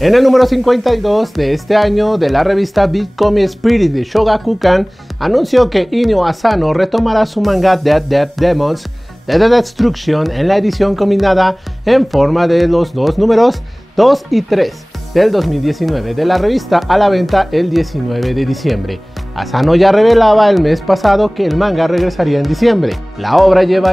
En el número 52 de este año de la revista Big Comic Spirit de Shogakukan, anunció que Inyo Asano retomará su manga Dead Dead Demons de The Destruction en la edición combinada en forma de los dos números 2 y 3 del 2019 de la revista a la venta el 19 de diciembre. Asano ya revelaba el mes pasado que el manga regresaría en diciembre. La obra lleva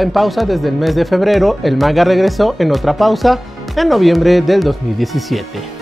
en pausa desde el mes de febrero, el manga regresó en otra pausa en noviembre del 2017.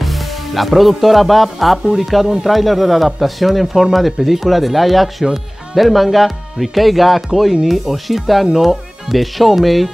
La productora BAP ha publicado un tráiler de la adaptación en forma de película de live action del manga Rikeiga Koini Oshita no de Shoumei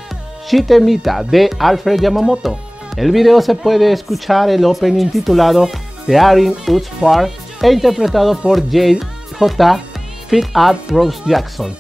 Shitemita de Alfred Yamamoto. El video se puede escuchar el opening titulado The Arin Uts Park e interpretado por J.J. Fit Up Rose Jackson.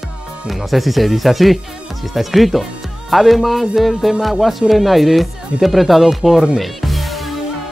No sé si se dice así, así está escrito. Además del tema Wasurenaire interpretado por Nell.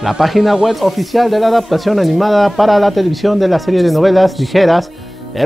La página web oficial de la adaptación animada para la televisión de la serie de novelas ligeras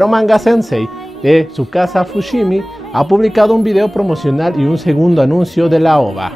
Manga Sensei de Tsukasa Fushimi ha publicado un video promocional y un segundo anuncio de la OVA.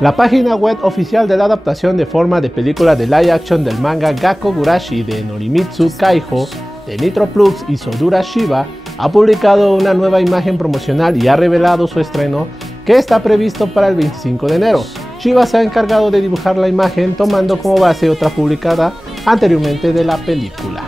La página web oficial de la adaptación de forma de película de live action del manga Gakko Gurashi de Norimitsu Kaiho de Nitroplux y Sodura Shiba ha publicado una nueva imagen promocional y ha revelado su estreno que está previsto para el 25 de enero. Shiba se ha encargado de dibujar la imagen tomando como base otra publicada anteriormente de la película.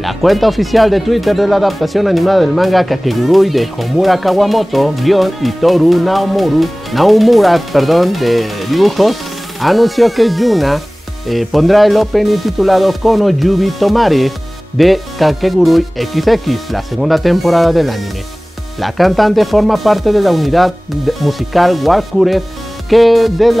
La cuenta oficial de Twitter de la adaptación animada del manga Kakegurui de Homura Kawamoto, guion y Toru Naomuru, Naomura perdón, de dibujos, anunció que Yuna eh, pondrá el opening titulado Kono Yubi Tomare de Kakegurui XX, la segunda temporada del anime. La cantante forma parte de la unidad musical Walkuret que del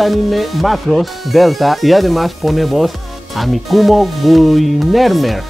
anime Macros Delta y además pone voz a Mikumo Guinermer,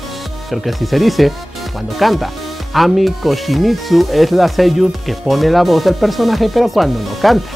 creo que así se dice, cuando canta. Ami Koshimitsu es la seiyuu que pone la voz del personaje pero cuando no canta.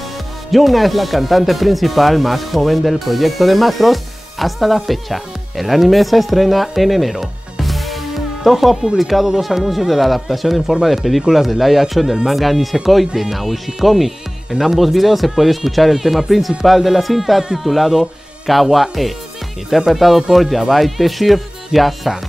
Yuna es la cantante principal más joven del proyecto de Macros hasta la fecha. El anime se estrena en enero. Toho ha publicado dos anuncios de la adaptación en forma de películas de live action del manga Nisekoi de Naoshi En ambos videos se puede escuchar el tema principal de la cinta titulado Kawa-e, interpretado por Yabai Teshir Yasan.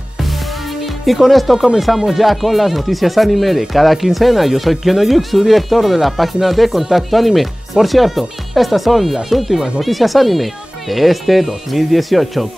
Y con esto comenzamos ya con las noticias anime de cada quincena. Yo soy Kyono Yuxu, director de la página de Contacto Anime. Por cierto, estas son las últimas noticias anime de este 2018.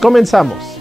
Comenzamos.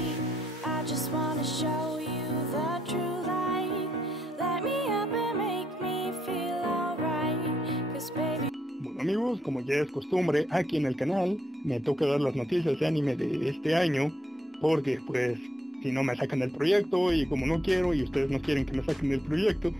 Como ya es costumbre, aquí en el canal me toca dar las noticias de anime de este año, porque pues si no me sacan del proyecto y como no quiero y ustedes no quieren que me saquen del proyecto,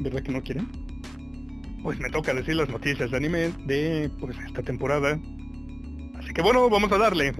¿verdad que no quieren? Pues me toca decir las noticias de anime de pues esta temporada. Así que bueno, vamos a darle.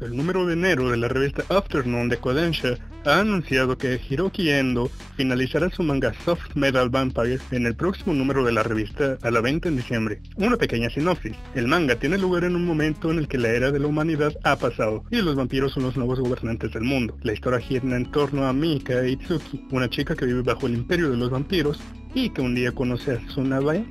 El número de enero de la revista Afternoon de Kodansha ha anunciado que Hiroki Endo finalizará su manga Soft Metal Vampire en el próximo número de la revista a la venta en diciembre. Una pequeña sinopsis. El manga tiene lugar en un momento en el que la era de la humanidad ha pasado y los vampiros son los nuevos gobernantes del mundo. La historia gira en torno a Mika Itsuki, una chica que vive bajo el imperio de los vampiros y que un día conoce a Tsunabe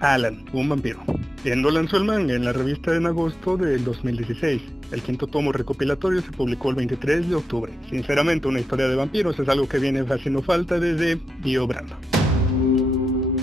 Alan, un vampiro. Endo lanzó el manga en la revista en agosto del 2016. El quinto tomo recopilatorio se publicó el 23 de octubre. Sinceramente, una historia de vampiros es algo que viene haciendo falta desde Bio Brando.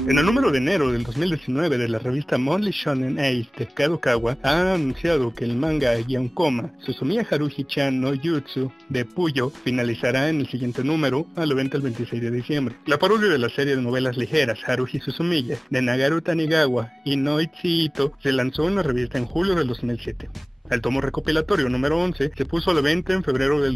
En el número de enero del 2019 de la revista Monthly Shonen Ace de Kadokawa ha anunciado que el manga Yankoma Susumiya Haruhi-chan no Jutsu de Puyo finalizará en el siguiente número a la venta el 26 de diciembre. La parodia de la serie de novelas ligeras Haruhi Susumiya de Nagaru Tanigawa y Noichi Ito se lanzó en la revista en julio del 2007. El tomo recopilatorio número 11 se puso a la venta en febrero del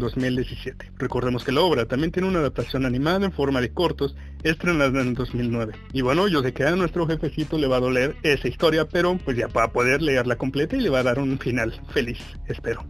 2017. Recordemos que la obra también tiene una adaptación animada en forma de cortos estrenada en 2009. Y bueno, yo sé que a nuestro jefecito le va a doler esa historia, pero pues ya va a poder leerla completa y le va a dar un final feliz, espero.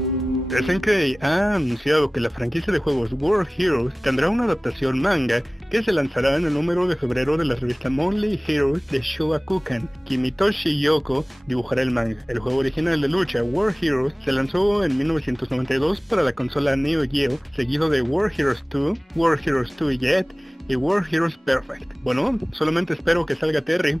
SNK ha anunciado que la franquicia de juegos World Heroes tendrá una adaptación manga que se lanzará en el número de febrero de la revista Monthly Heroes de Shogakukan. Kimitoshi Yoko dibujará el manga. El juego original de lucha World Heroes se lanzó en 1992 para la consola Neo Geo, seguido de World Heroes 2, World Heroes 2 Jet y World Heroes Perfect. Bueno, solamente espero que salga Terry.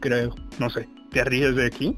creo, no sé. ¿Terry es de aquí?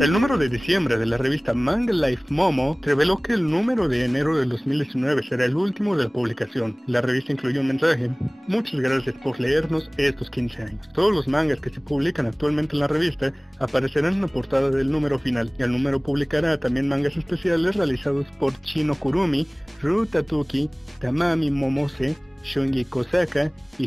El número de diciembre de la revista Manga Life Momo reveló que el número de enero del 2019 será el último de la publicación. La revista incluyó un mensaje. Muchas gracias por leernos estos 15 años. Todos los mangas que se publican actualmente en la revista aparecerán en la portada del número final. El número publicará también mangas especiales realizados por Chino Kurumi, Ru Tatuki, Tamami Momose, Shungi Kosaka y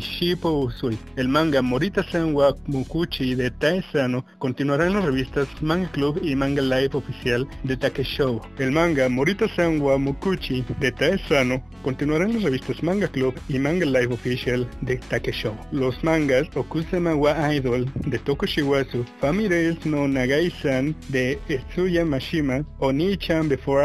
Shippo Usui. El manga Morita-san wa Mukuchi de Taesano continuará en las revistas Manga Club y Manga Live oficial de Takeshow. El manga Morita-san wa Mukuchi de Taesano continuará en las revistas Manga Club y Manga Live oficial de Takeshow. Los mangas Okusama wa Idol de Tokoshiwasu, Famires no Nagai-san de Etsuya Mashima, Oni-chan Before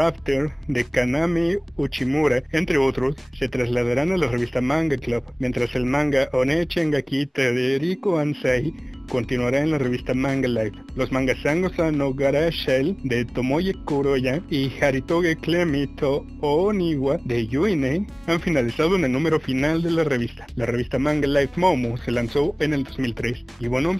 After de Kanami Uchimura, entre otros, se trasladarán a la Manga Club, mientras el manga Oneche Ngakita de Riko Ansei continuará en la revista Manga Life. Los mangas Sangosa no Gara Shell de Tomoye Kuroya y Haritoge Clemito Oniwa de Yuine han finalizado en el número final de la revista. La revista Manga Life Momo se lanzó en el 2003 y bueno,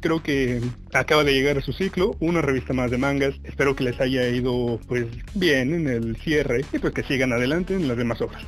creo que acaba de llegar a su ciclo, una revista más de mangas. Espero que les haya ido pues bien en el cierre y pues que sigan adelante en las demás obras.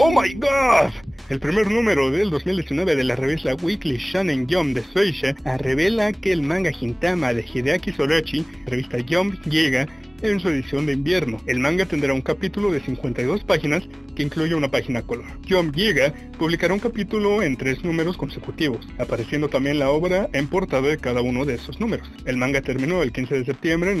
¡Oh my god! El primer número del 2019 de la revista Weekly Shonen Jump de Shueisha revela que el manga Hintama de Hideaki Sorachi, revista Jump, llega en su edición de invierno. El manga tendrá un capítulo de 52 páginas que incluye una página color. Jump Giga publicará un capítulo en tres números consecutivos, apareciendo también la obra en portada de cada uno de esos números. El manga terminó el 15 de septiembre en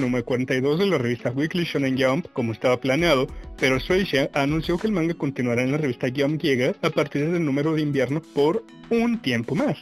número 42 de la revista Weekly Shonen Jump como estaba planeado, pero Shueisha anunció que el manga continuará en la revista Jump Giga a partir del número de invierno por un tiempo más.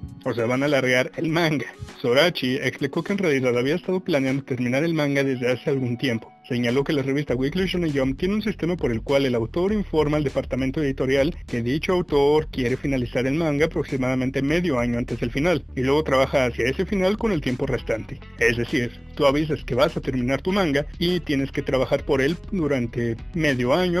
O sea, van a alargar el manga. Sorachi explicó que en realidad había estado planeando terminar el manga desde hace algún tiempo. Señaló que la revista Weekly Shonen Jump tiene un sistema por el cual el autor informa al departamento editorial que dicho autor quiere finalizar el manga aproximadamente medio año antes del final, y luego trabaja hacia ese final con el tiempo restante. Es decir, tú avisas que vas a terminar tu manga y tienes que trabajar por él durante medio año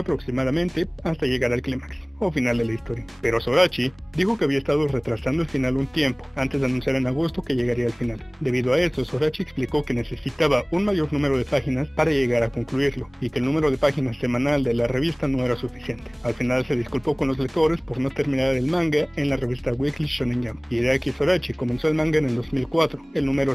aproximadamente hasta llegar al clímax o final de la historia. Pero Sorachi dijo que había estado retrasando el final un tiempo antes de anunciar en agosto que llegaría al final. Debido a eso, Sorachi explicó que necesitaba un mayor número de páginas para llegar a concluirlo y que el número de páginas semanal de la revista no era suficiente. Al final se disculpó con los lectores por no terminar el manga en la revista Weekly Shonen Jump. Hideaki Sorachi comenzó el manga en el 2004. El número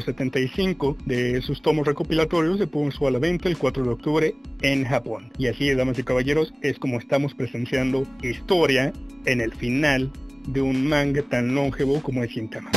75 de sus tomos recopilatorios se puso a la venta el 4 de octubre en Japón. Y así, damas y caballeros, es como estamos presenciando historia en el final de un manga tan longevo como es Shintama.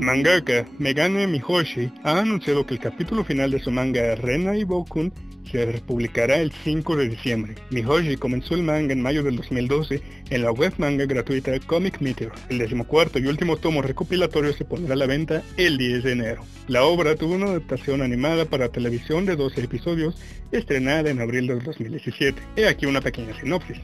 Mangaka Megane Mihoshi ha anunciado que el capítulo final de su manga Rena y Bokun se publicará el 5 de diciembre. Mihoshi comenzó el manga en mayo del 2012 en la web manga gratuita Comic Meteor. El decimocuarto y último tomo recopilatorio se pondrá a la venta el 10 de enero. La obra tuvo una adaptación animada para televisión de 12 episodios estrenada en abril del 2017. He aquí una pequeña sinopsis.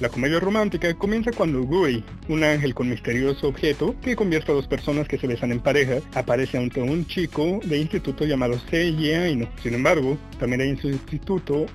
La comedia romántica comienza cuando Gui, un ángel con misterioso objeto que convierte a dos personas que se besan en pareja, aparece ante un chico de instituto llamado Seiji Aino. Sin embargo, también hay en su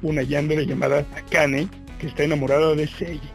una yandere llamada Akane que está enamorada de Seiji.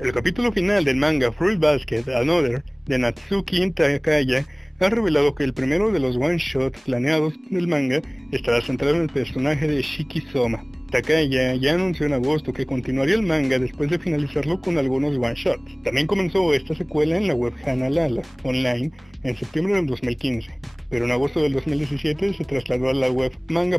El capítulo final del manga Fruit Basket Another de Natsuki Takaya ha revelado que el primero de los one-shots planeados del manga estará centrado en el personaje de Shiki Soma. Takaya ya anunció en agosto que continuaría el manga después de finalizarlo con algunos one-shots. También comenzó esta secuela en la web Hanalala online en septiembre del 2015 pero en agosto del 2017 se trasladó a la web Manga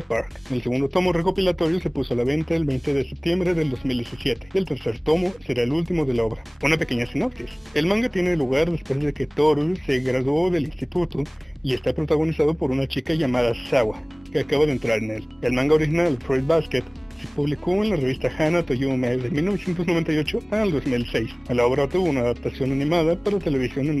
Park. El segundo tomo recopilatorio se puso a la venta el 20 de septiembre del 2017. El tercer tomo será el último de la obra. Una pequeña sinopsis. El manga tiene lugar después de que Toru se graduó del instituto y está protagonizado por una chica llamada Sawa, que acaba de entrar en él. El manga original, Fruit Basket, se publicó en la revista Hana Toyume de 1998 al 2006. La obra tuvo una adaptación animada para televisión en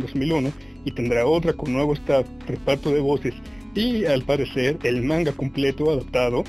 2001 y tendrá otra con nuevo staff, reparto de voces y, al parecer, el manga completo adaptado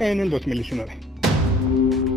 en el 2019.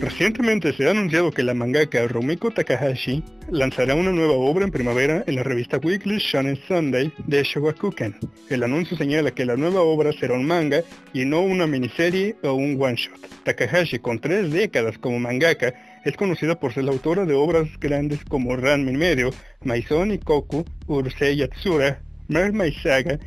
Recientemente se ha anunciado que la mangaka Rumiko Takahashi lanzará una nueva obra en primavera en la revista Weekly Shonen Sunday de Shogakukan. El anuncio señala que la nueva obra será un manga y no una miniserie o un one-shot. Takahashi, con tres décadas como mangaka, es conocida por ser la autora de obras grandes como Ranmin Medio, Maison y Koku, Urusei Yatsura, Mermaid Saga,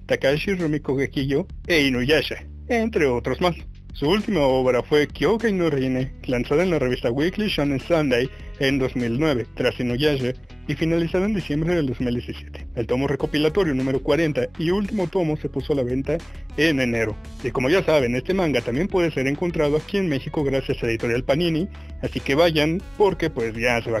Takashi Rumiko Gekiyo e Inuyasha, entre otros más. Su última obra fue Kyokai no Rine, lanzada en la revista Weekly Shonen Sunday en 2009, tras Inuyasha, y finalizada en diciembre del 2017. El tomo recopilatorio número 40 y último tomo se puso a la venta en enero. Y como ya saben, este manga también puede ser encontrado aquí en México gracias a Editorial Panini, así que vayan porque pues ya se va a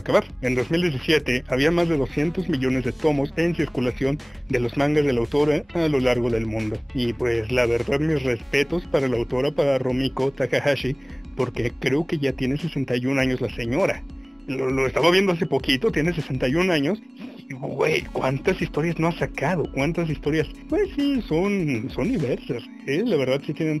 acabar. En 2017 había más de 200 millones de tomos en circulación de los mangas de la autora a lo largo del mundo. Y pues la verdad mis respetos para la autora, para Romiko Takahashi, porque creo que ya tiene 61 años la señora. Lo, estaba viendo hace poquito, tiene 61 años. Y, güey, ¿cuántas historias no ha sacado? ¿Cuántas historias? Pues sí, son, son diversas. ¿eh? La verdad sí tienen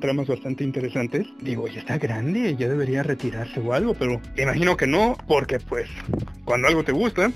tramas bastante interesantes. Digo, ya está grande, ya debería retirarse o algo, pero imagino que no, porque pues, cuando algo te gusta,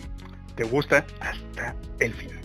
te gusta hasta el fin.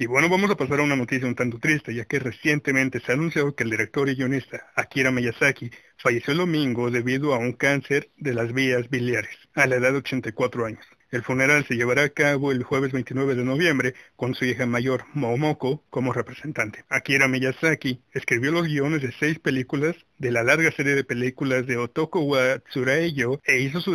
Y bueno, vamos a pasar a una noticia un tanto triste, ya que recientemente se ha anunciado que el director y guionista Akira Miyazaki falleció el domingo debido a un cáncer de las vías biliares, a la edad de 84 años. El funeral se llevará a cabo el jueves 29 de noviembre con su hija mayor, Momoko, como representante. Akira Miyazaki escribió los guiones de seis películas de la larga serie de películas de Otoko wa Tsureiyo e hizo su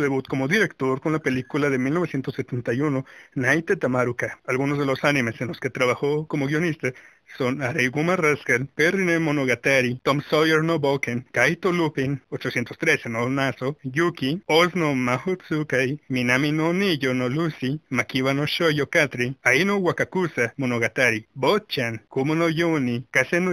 debut como director con la película de 1971 Naite Tamaruka. Algunos de los animes en los que trabajó como guionista son Areiguma Rascal, Perrine Monogatari, Tom Sawyer no Boken, Kaito Lupin, 813 no Naso, Yuki, Oz no Mahutsukai, Minami no Niyo no Lucy, Makiba no Shoyo Katri, Aino Wakakusa Monogatari, Bochan, Kumo no Yoni, Kase no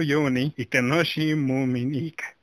Yoni y Kenoshi Muminika.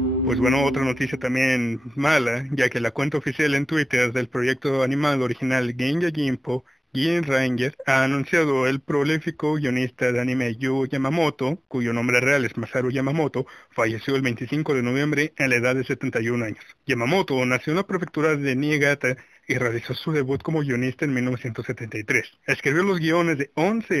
Pues bueno, otra noticia también mala, ya que la cuenta oficial en Twitter del proyecto animado original Genja Jimpo Gin Ranger ha anunciado el prolífico guionista de anime Yu Yamamoto, cuyo nombre real es Masaru Yamamoto, falleció el 25 de noviembre a la edad de 71 años. Yamamoto nació en la prefectura de Niigata y realizó su debut como guionista en 1973. Escribió los guiones de 11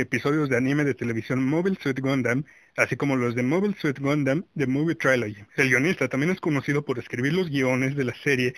episodios de anime de televisión Mobile Suit Gundam, así como los de Mobile Suit Gundam The Movie Trilogy. El guionista también es conocido por escribir los guiones de la serie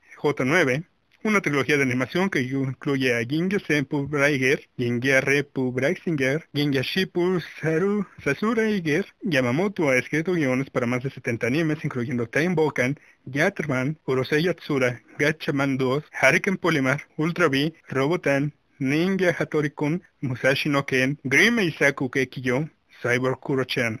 J9, una trilogía de animación que incluye a Ginga Senpu Braiger, Ginga Repu Braxinger, Ginga Shipu Saru Sasura Iger. Yamamoto ha escrito guiones para más de 70 animes, incluyendo Time Bokan, Yatman, Urosei Yatsura, Gatchaman 2, Hurricane Polymer, Ultra B, Robotan, Ninja Hattori-kun, Musashi no Ken, Grim Isaku Kekiyo, Cyber Kuro-chan,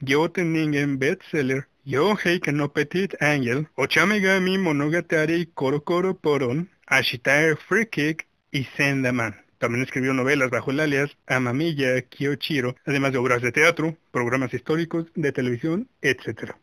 Gyoten Ningen Bestseller, Yo Heiken no Petit Angel, Ochamegami Monogatari Koro Koro Poron, Ashitare Free Kick y Sendaman. También escribió novelas bajo el alias Amamiya Kiyochiro, además de obras de teatro, programas históricos, de televisión, etc.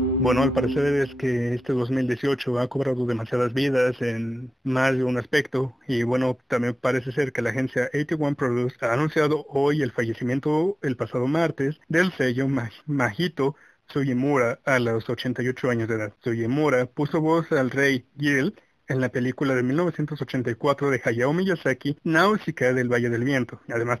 Bueno, al parecer es que este 2018 ha cobrado demasiadas vidas en más de un aspecto y bueno, también parece ser que la agencia 81 Produce ha anunciado hoy el fallecimiento el pasado martes del sello Majito Sugimura a los 88 años de edad. Sugimura puso voz al rey Gil en la película de 1984 de Hayao Miyazaki, Nausicaa del Valle del Viento. Además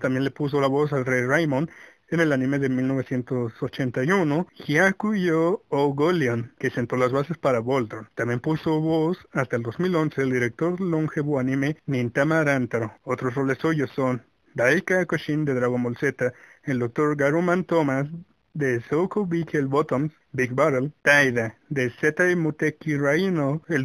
también le puso la voz al rey Raymond en el anime de 1981, Hyakuyo Ogolion, que sentó las bases para Voltron. También puso voz hasta el 2011 el director longevo anime Nintama Arantaro. Otros roles suyos son Daika Koshin de Dragon Ball Z, el Dr. Garuman Thomas de Soko Big Bottoms, Big Battle, Taida, de Zeta Muteki Raino, el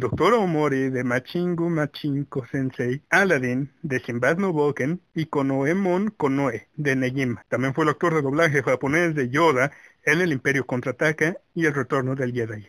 Dr. Omori de Machingu Machinko Sensei, Aladdin de Sinbad no Boken y Konoemon Konoe de Nejima. También fue el actor de doblaje japonés de Yoda en El Imperio Contraataca y El Retorno del Jedi.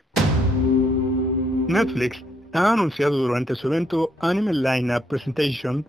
Netflix ha anunciado durante su evento Anime Lineup Presentation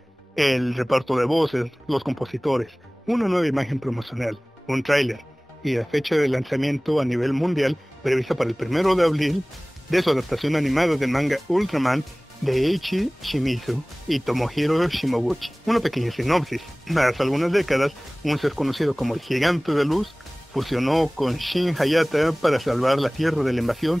el reparto de voces, los compositores, una nueva imagen promocional, un tráiler, y la fecha de lanzamiento a nivel mundial prevista para el primero de abril de su adaptación animada del manga Ultraman de Eiichi Shimizu y Tomohiro Shimoguchi. Una pequeña sinopsis. Hace algunas décadas, un ser conocido como el Gigante de Luz fusionó con Shin Hayata para salvar la Tierra de la invasión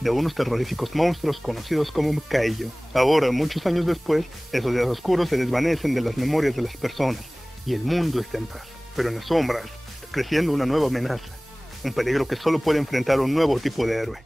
de unos terroríficos monstruos conocidos como Kaiyo. Ahora, muchos años después, esos días oscuros se desvanecen de las memorias de las personas y el mundo está en paz. Pero en las sombras, creciendo una nueva amenaza, un peligro que solo puede enfrentar un nuevo tipo de héroe,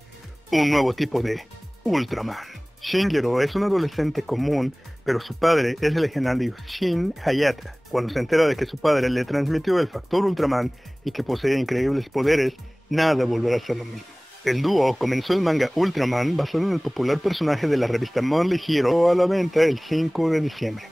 un nuevo tipo de Ultraman. Shingiro es un adolescente común pero su padre es el legendario Shin Hayata. Cuando se entera de que su padre le transmitió el factor Ultraman y que posee increíbles poderes, nada volverá a ser lo mismo. El dúo comenzó el manga Ultraman basado en el popular personaje de la revista Monthly Hero a la venta el 5 de diciembre.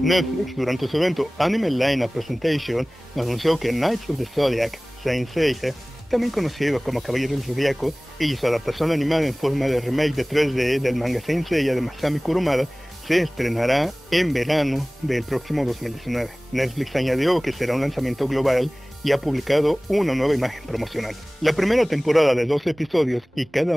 Netflix, durante su evento Anime Lineup Presentation, anunció que Knights of the Zodiac, Saint Seiya, también conocido como Caballero del Zodiaco, y su adaptación animada en forma de remake de 3D del manga Saint Seiya de Masami Kurumada, se estrenará en verano del próximo 2019. Netflix añadió que será un lanzamiento global y ha publicado una nueva imagen promocional. La primera temporada de 12 episodios y cada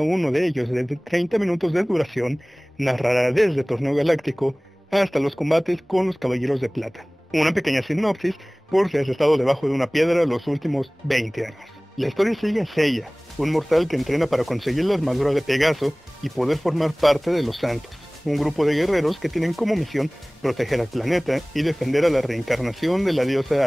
uno de ellos de 30 minutos de duración narrará desde Torneo Galáctico hasta los combates con los Caballeros de Plata. Una pequeña sinopsis por si has estado debajo de una piedra los últimos 20 años. La historia sigue a Seiya, un mortal que entrena para conseguir la armadura de Pegaso y poder formar parte de los Santos, un grupo de guerreros que tienen como misión proteger al planeta y defender a la reencarnación de la diosa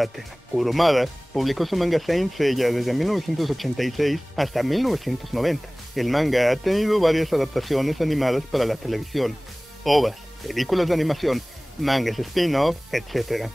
Atena. Kurumada publicó su manga Saint Seiya desde 1986 hasta 1990. El manga ha tenido varias adaptaciones animadas para la televisión, ovas, películas de animación, mangas spin-off, etc.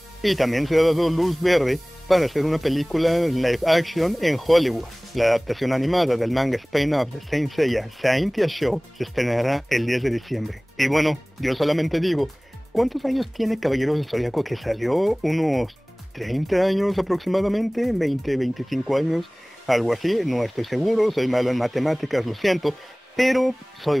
Y también se ha dado luz verde para hacer una película live action en Hollywood. La adaptación animada del manga spin-off de Saint Seiya Saintia Show se estrenará el 10 de diciembre. Y bueno, yo solamente digo, ¿cuántos años tiene Caballeros del Zodiaco que salió? Unos 30 años aproximadamente, 20, 25 años, algo así, no estoy seguro, soy malo en matemáticas, lo siento, pero soy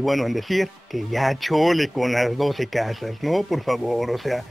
bueno en decir que ya chole con las 12 casas, ¿no? Por favor, o sea,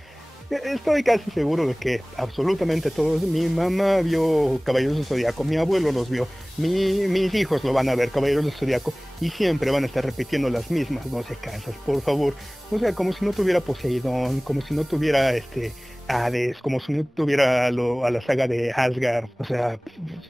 estoy casi seguro de que absolutamente todos, mi mamá vio Caballeros del Zodiaco, mi abuelo los vio, mis hijos lo van a ver, Caballeros del Zodiaco, y siempre van a estar repitiendo las mismas 12 casas, por favor. O sea, como si no tuviera Poseidón, como si no tuviera este Hades, como si no tuviera a la saga de Asgard, o sea,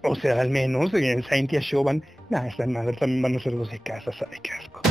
o sea, al menos en Saintia Show van, nah, están también van a ser 12 casas, ay qué asco.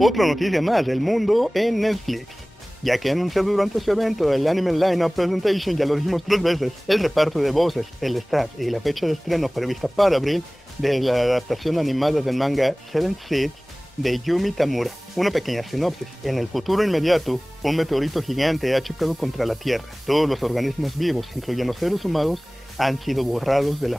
Otra noticia más del mundo en Netflix ya que anunció durante su evento el Anime Lineup Presentation, ya lo dijimos tres veces, el reparto de voces, el staff y la fecha de estreno prevista para abril de la adaptación animada del manga Seven Seeds de Yumi Tamura. Una pequeña sinopsis. En el futuro inmediato, un meteorito gigante ha chocado contra la Tierra. Todos los organismos vivos, incluyendo seres humanos, han sido borrados de la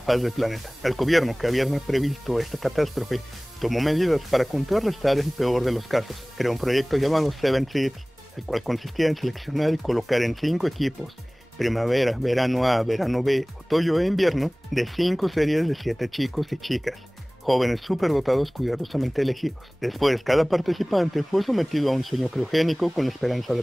faz del planeta. El gobierno que había previsto esta catástrofe tomó medidas para contrarrestar el peor de los casos. Creó un proyecto llamado Seven Seeds, el cual consistía en seleccionar y colocar en cinco equipos primavera, verano A, verano B, otoño e invierno, de cinco series de siete chicos y chicas, jóvenes superdotados cuidadosamente elegidos. Después, cada participante fue sometido a un sueño criogénico con la esperanza de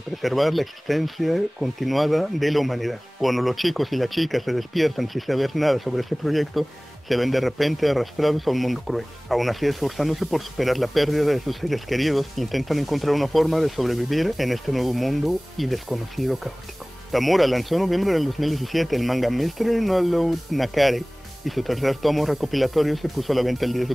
preservar la existencia continuada de la humanidad. Cuando los chicos y las chicas se despiertan sin saber nada sobre este proyecto, se ven de repente arrastrados a un mundo cruel. Aún así, esforzándose por superar la pérdida de sus seres queridos, intentan encontrar una forma de sobrevivir en este nuevo mundo y desconocido caótico. Tamura lanzó en noviembre del 2017 el manga Mystery No Nakare, y su tercer tomo recopilatorio se puso a la venta el 10 de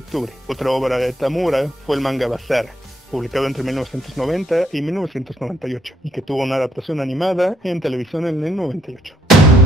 octubre. Otra obra de Tamura fue el manga Bazar, publicado entre 1990 y 1998, y que tuvo una adaptación animada en televisión en el 98.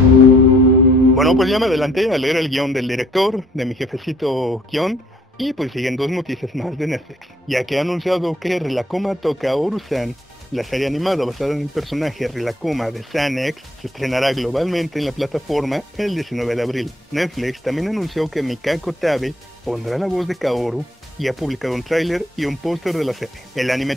Bueno, pues ya me adelanté a leer el guion del director, de mi jefecito guion, y pues siguen dos noticias más de Netflix, ya que ha anunciado que Relacoma toca Orusan la serie animada basada en el personaje Rilakuma de Sanex se estrenará globalmente en la plataforma el 19 de abril. Netflix también anunció que Mikako Tabe pondrá la voz de Kaoru y ha publicado un tráiler y un póster de la serie. El anime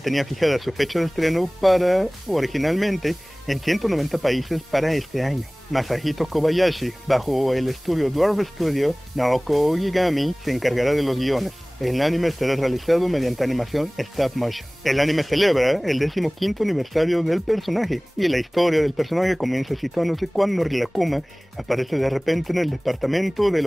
tenía fijada su fecha de estreno para, originalmente, en 190 países para este año. Masahito Kobayashi, bajo el estudio Dwarf Studio, Naoko Ogigami se encargará de los guiones. El anime estará realizado mediante animación stop motion. El anime celebra el 15 aniversario del personaje y la historia del personaje comienza situándose cuando Rilakuma aparece de repente en el departamento del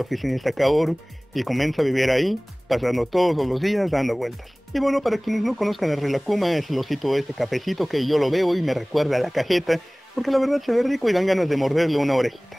oficinista Kaoru y comienza a vivir ahí, pasando todos los días dando vueltas. Y bueno, para quienes no conozcan a Rilakuma, es el osito este cafecito que yo lo veo y me recuerda a la cajeta, porque la verdad se ve rico y dan ganas de morderle una orejita.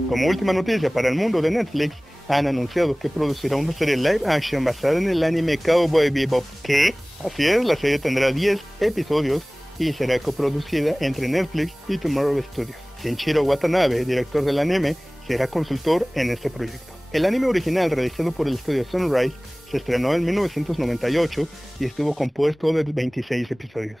Como última noticia para el mundo de Netflix, han anunciado que producirá una serie live action basada en el anime Cowboy Bebop. ¿Qué? Así es, la serie tendrá 10 episodios y será coproducida entre Netflix y Tomorrow Studios. Shinjiro Watanabe, director del anime, será consultor en este proyecto. El anime original realizado por el estudio Sunrise se estrenó en 1998 y estuvo compuesto de 26 episodios.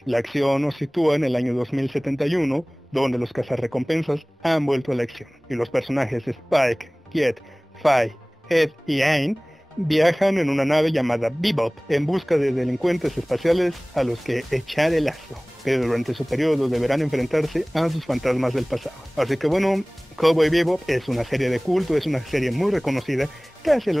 La acción nos sitúa en el año 2071, donde los cazarrecompensas han vuelto a la acción, y los personajes Spike, Jet, Fi, Ed y Ain viajan en una nave llamada Bebop en busca de delincuentes espaciales a los que echar el lazo, pero durante su periodo deberán enfrentarse a sus fantasmas del pasado. Así que bueno, Cowboy Bebop es una serie de culto, es una serie muy reconocida, casi a la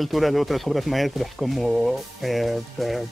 altura de otras obras maestras como eh, eh,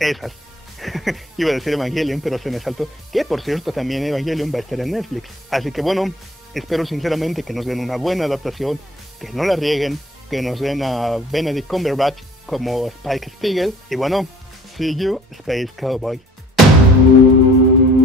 esas. Iba a decir Evangelion, pero se me saltó. Que por cierto también Evangelion va a estar en Netflix. Así que bueno, espero sinceramente que nos den una buena adaptación, que no la rieguen, que nos den a Benedict Cumberbatch como Spike Spiegel. Y bueno, see you, Space Cowboy.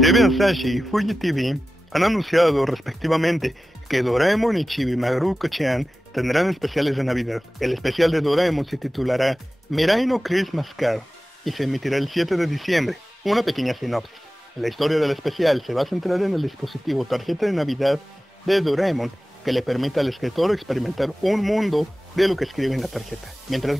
TV Asahi y Fuji TV han anunciado respectivamente que Doraemon y Chibi Maruko-chan tendrán especiales de Navidad. El especial de Doraemon se titulará Mirai no Christmas Card y se emitirá el 7 de diciembre. Una pequeña sinopsis. La historia del especial se va a centrar en el dispositivo tarjeta de Navidad de Doraemon que le permite al escritor experimentar un mundo de lo que escribe en la tarjeta. Mientras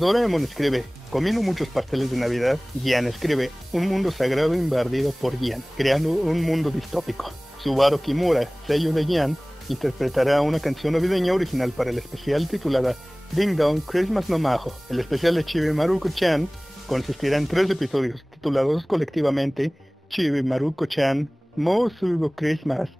Doraemon escribe comiendo muchos pasteles de Navidad, Gian escribe un mundo sagrado invadido por Gian, creando un mundo distópico. Subaru Kimura, sello de Gian, interpretará una canción navideña original para el especial titulada Ding Dong Christmas No Majo. El especial de Chibi Maruko-chan consistirá en tres episodios titulados colectivamente Chibi Maruko-chan Mo Christmas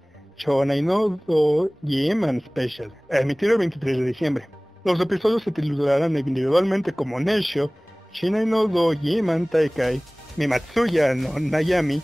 Shonai no Do Yeman Special, emitido el 23 de diciembre. Los episodios se titularán individualmente como Nensho, Shinai no Do Yeman Taikai, Mimatsuya no Nayami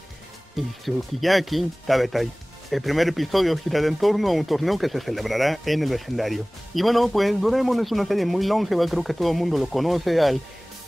y Tsukiyaki Tabetai. El primer episodio girará en torno a un torneo que se celebrará en el vecindario. Y bueno, pues Doraemon es una serie muy longeva, creo que todo el mundo lo conoce al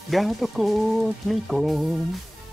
gato cósmico.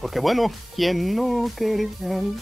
Porque bueno, ¿quién no quiere al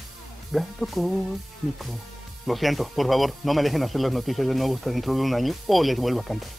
gato cósmico? Lo siento, por favor, no me dejen hacer las noticias de nuevo hasta dentro de un año o les vuelvo a cantar.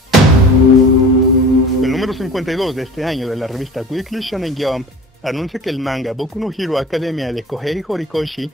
El número 52 de este año de la revista Weekly Shonen Jump anuncia que el manga Boku no Hero Academia de Kohei Horikoshi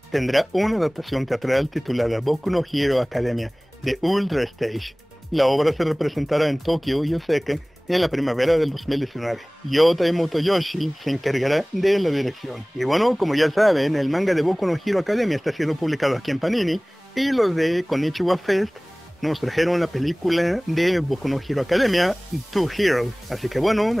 tendrá una adaptación teatral titulada Boku no Hero Academia de Ultra Stage. La obra se representará en Tokio y Osaka en la primavera del 2019. Yota Motoyoshi se encargará de la dirección. Y bueno, como ya saben, el manga de Boku no Hero Academia está siendo publicado aquí en Panini y los de Konichiwa Fest nos trajeron la película de Boku no Hero Academia, Two Heroes. Así que bueno,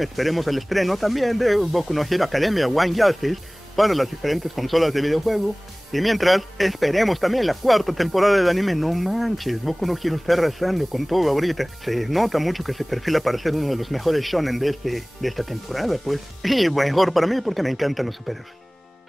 esperemos el estreno también de Boku no Hero Academia One Justice para las diferentes consolas de videojuego. Y mientras, esperemos también la cuarta temporada del anime. No manches, Boku no Hero está arrasando con todo ahorita. Se nota mucho que se perfila para ser uno de los mejores shonen de, este, de esta temporada, pues. Y mejor para mí porque me encantan los superhéroes.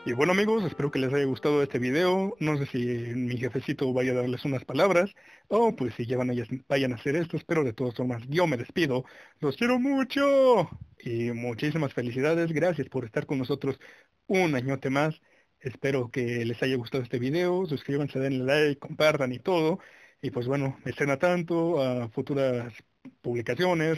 Y bueno amigos, espero que les haya gustado este video. No sé si mi jefecito vaya a darles unas palabras o pues si ya van vayan a hacer esto, pero de todas formas yo me despido. Los quiero mucho y muchísimas felicidades. Gracias por estar con nosotros un añote más. Espero que les haya gustado este video. Suscríbanse, denle like, compartan y todo. Y pues bueno, estén a tanto a futuras publicaciones,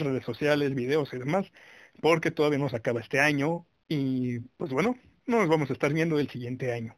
redes sociales, videos y demás, porque todavía no se acaba este año. Y pues bueno, nos vamos a estar viendo el siguiente año.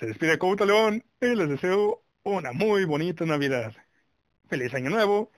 Se despide Couta León y les deseo una muy bonita Navidad. Feliz Año Nuevo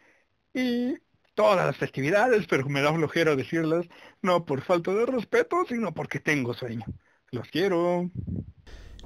y todas las festividades, pero me da flojera decirlas, no por falta de respeto, sino porque tengo sueño. Los quiero.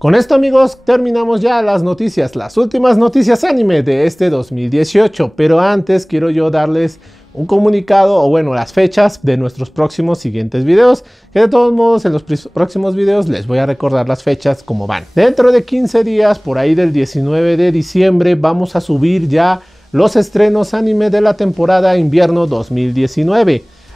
Con esto amigos terminamos ya las noticias, las últimas noticias anime de este 2018, pero antes quiero yo darles un comunicado o bueno, las fechas de nuestros próximos siguientes videos, que de todos modos en los próximos videos les voy a recordar las fechas como van. Dentro de 15 días, por ahí del 19 de diciembre, vamos a subir ya los estrenos anime de la temporada invierno 2019.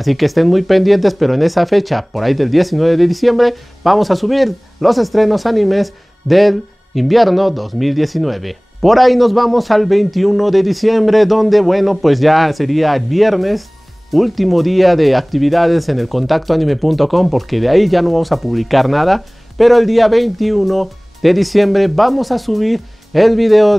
Así que estén muy pendientes, pero en esa fecha, por ahí del 19 de diciembre, vamos a subir los estrenos animes del invierno 2019. Por ahí nos vamos al 21 de diciembre, donde bueno, pues ya sería el viernes, último día de actividades en el contactoanime.com, porque de ahí ya no vamos a publicar nada. Pero el día 21 de diciembre vamos a subir el video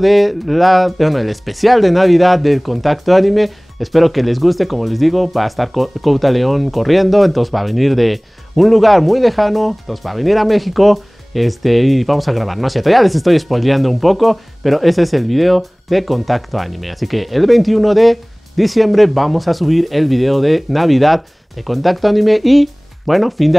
de la, bueno, el especial de Navidad del Contacto Anime. Espero que les guste, como les digo, va a estar Couta León corriendo, entonces va a venir de un lugar muy lejano, entonces va a venir a México este, y vamos a grabar, ¿no es cierto? Ya les estoy spoileando un poco, pero ese es el video de Contacto Anime. Así que el 21 de diciembre vamos a subir el video de Navidad de Contacto Anime y bueno, fin de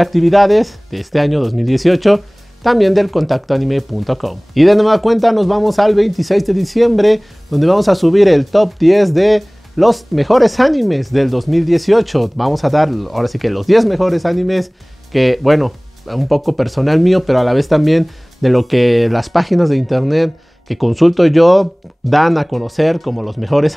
actividades de este año 2018 también del contactoanime.com. Y de nueva cuenta nos vamos al 26 de diciembre, donde vamos a subir el top 10 de los mejores animes del 2018. Vamos a dar ahora sí que los 10 mejores animes que, bueno, un poco personal mío, pero a la vez también de lo que las páginas de internet que consulto yo dan a conocer como los mejores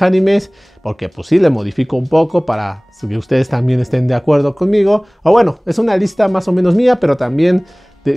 animes, porque pues sí le modifico un poco para que ustedes también estén de acuerdo conmigo. O bueno, es una lista más o menos mía, pero también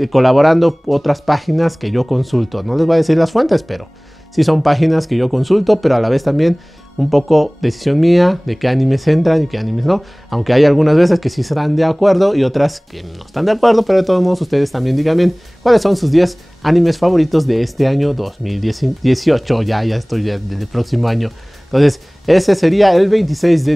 colaborando otras páginas que yo consulto. No les voy a decir las fuentes, pero sí son páginas que yo consulto, pero a la vez también un poco decisión mía de qué animes entran y qué animes no. Aunque hay algunas veces que sí están de acuerdo y otras que no están de acuerdo, pero de todos modos ustedes también díganme cuáles son sus 10 animes favoritos de este año 2018. Ya, ya estoy del próximo año. Entonces, ese sería el 26 de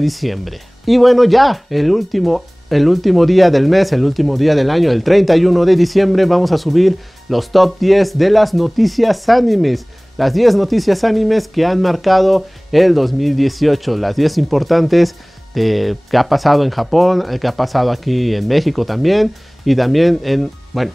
diciembre. Y bueno, ya, el último el último día del mes, el último día del año, el 31 de diciembre, vamos a subir los top 10 de las noticias animes las 10 noticias animes que han marcado el 2018, las 10 importantes que ha pasado en Japón, eh, que ha pasado aquí en México también y también en, bueno,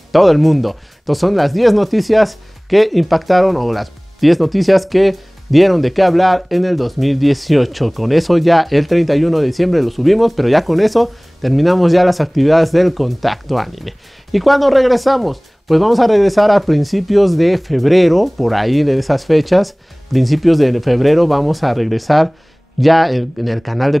todo el mundo. Entonces son las 10 noticias que impactaron o las 10 noticias que dieron de qué hablar en el 2018. Con eso ya el 31 de diciembre lo subimos, pero ya con eso terminamos ya las actividades del contacto anime. ¿Y cuando regresamos? Pues vamos a regresar a principios de febrero, por ahí de esas fechas. Principios de febrero vamos a regresar ya en, el canal de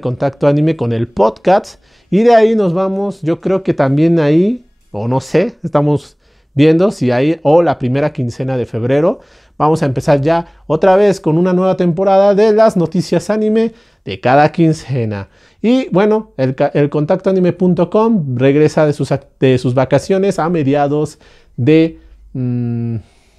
Contacto Anime con el podcast. Y de ahí nos vamos, yo creo que también ahí, o no sé, estamos viendo si hay, o la primera quincena de febrero, vamos a empezar ya otra vez con una nueva temporada de las noticias anime de cada quincena. Y bueno, el, el contactoanime.com regresa de sus, de sus vacaciones a mediados de, mm,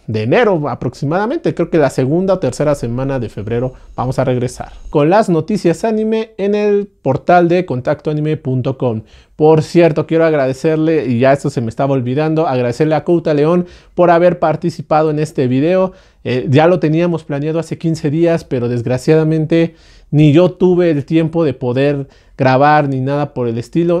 de enero aproximadamente. Creo que la segunda o tercera semana de febrero vamos a regresar con las noticias anime en el portal de contactoanime.com. Por cierto, quiero agradecerle, y ya esto se me estaba olvidando, agradecerle a Couta León por haber participado en este video. Eh, ya lo teníamos planeado hace 15 días, pero desgraciadamente ni yo tuve el tiempo de poder grabar ni nada por el estilo,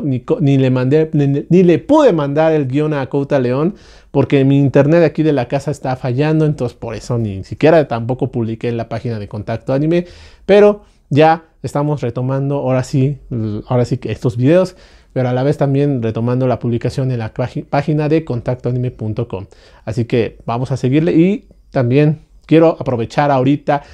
ni, ni le mandé, ni, le pude mandar el guion a Couta León, porque mi internet aquí de la casa está fallando, entonces por eso ni siquiera tampoco publiqué en la página de Contacto Anime, pero ya estamos retomando ahora sí, ahora sí que estos videos, pero a la vez también retomando la publicación en la página de contactoanime.com. Así que vamos a seguirle y también quiero aprovechar ahorita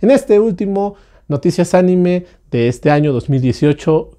en este último noticias anime de este año 2018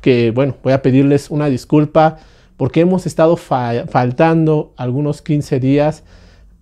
que bueno, voy a pedirles una disculpa porque hemos estado faltando algunos 15 días.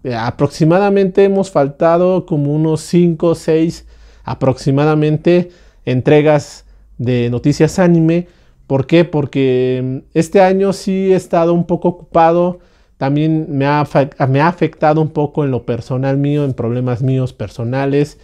Eh, aproximadamente hemos faltado como unos 5 o 6 aproximadamente entregas de noticias anime. ¿Por qué? Porque mm, este año sí he estado un poco ocupado. También me ha, afectado un poco en lo personal mío, en problemas míos personales.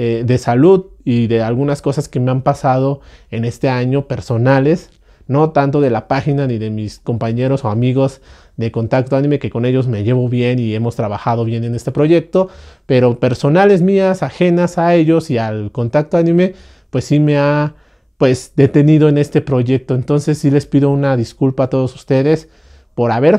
Eh, de salud y de algunas cosas que me han pasado en este año personales, no tanto de la página ni de mis compañeros o amigos de Contacto Anime, que con ellos me llevo bien y hemos trabajado bien en este proyecto, pero personales mías, ajenas a ellos y al Contacto Anime, pues sí me ha pues detenido en este proyecto. Entonces sí les pido una disculpa a todos ustedes por haber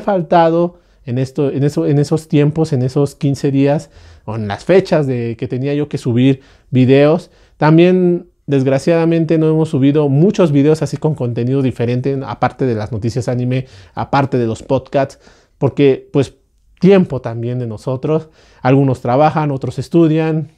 faltado en, esto, en, eso, en esos tiempos, en esos 15 días, o en las fechas de que tenía yo que subir videos. También, desgraciadamente, no hemos subido muchos videos así con contenido diferente, aparte de las noticias anime, aparte de los podcasts, porque pues tiempo también de nosotros. Algunos trabajan, otros estudian.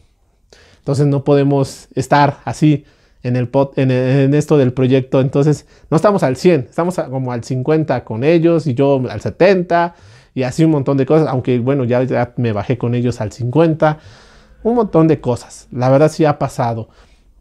Entonces no podemos estar así en, el en, en, esto del proyecto. Entonces no estamos al 100, estamos como al 50 con ellos y yo al 70 y así un montón de cosas, aunque bueno, ya, ya me bajé con ellos al 50, un montón de cosas, la verdad sí ha pasado.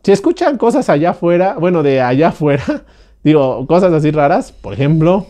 Si escuchan cosas allá afuera, bueno, de allá afuera, digo, cosas así raras, por ejemplo,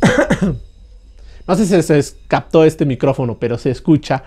no sé si se captó este micrófono, pero se escucha,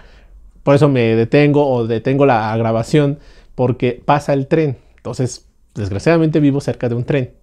por eso me detengo o detengo la grabación, porque pasa el tren, entonces, desgraciadamente vivo cerca de un tren,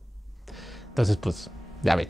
entonces pues, ya ven.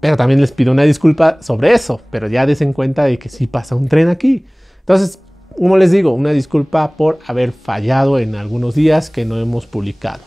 Pero también les pido una disculpa sobre eso, pero ya des en cuenta de que sí pasa un tren aquí. Entonces, como les digo, una disculpa por haber fallado en algunos días que no hemos publicado.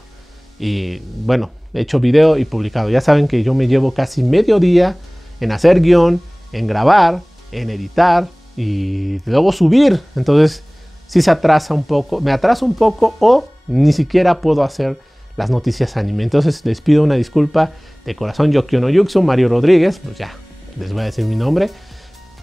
Y bueno, he hecho video y publicado. Ya saben que yo me llevo casi medio día en hacer guion, en grabar, en editar y luego subir. Entonces, si se atrasa un poco, me atrasa un poco o ni siquiera puedo hacer las noticias anime. Entonces les pido una disculpa de corazón. Yokio no Yuxu, Mario Rodríguez, pues ya les voy a decir mi nombre.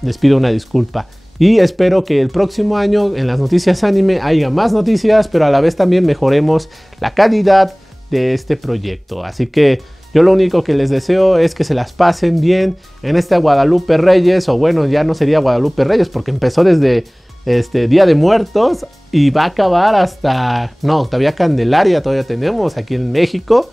Les pido una disculpa. Y espero que el próximo año en las noticias anime haya más noticias, pero a la vez también mejoremos la calidad de este proyecto. Así que yo lo único que les deseo es que se las pasen bien en este Guadalupe Reyes, o bueno, ya no sería Guadalupe Reyes porque empezó desde este Día de Muertos y va a acabar hasta, no, todavía Candelaria todavía tenemos aquí en México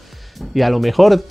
y a lo mejor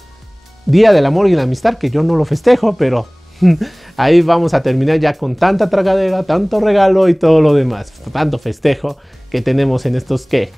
Día del Amor y la Amistad, que yo no lo festejo, pero ahí vamos a terminar ya con tanta tragadera, tanto regalo y todo lo demás, tanto festejo que tenemos en estos que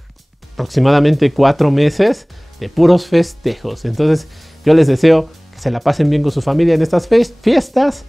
aproximadamente cuatro meses de puros festejos. Entonces yo les deseo que se la pasen bien con su familia en estas fiestas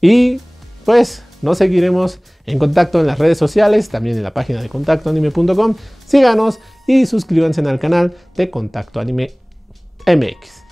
y pues nos seguiremos en contacto en las redes sociales, también en la página de contactoanime.com. Síganos y suscríbanse al canal de Contacto Anime MX.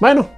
Bueno,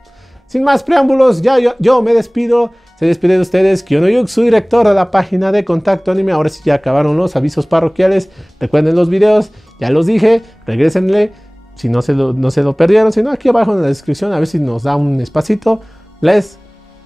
sin más preámbulos, ya yo, me despido. Se despide de ustedes Kyono su director de la página de Contacto Anime. Ahora sí ya acabaron los avisos parroquiales. Recuerden los videos, ya los dije, regresenle si no se lo, no se lo perdieron. Si no, aquí abajo en la descripción, a ver si nos da un espacito. Les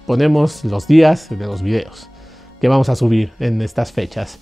ponemos los días de los videos que vamos a subir en estas fechas.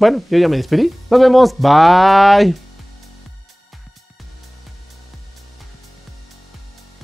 bueno, yo ya me despedí. Nos vemos. Bye.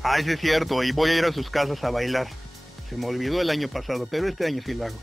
Ah, sí es cierto. Y voy a ir a sus casas a bailar. Se me olvidó el año pasado, pero este año sí lo hago.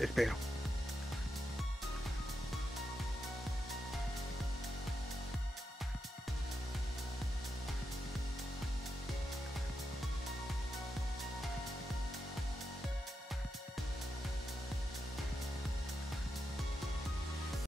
Espero.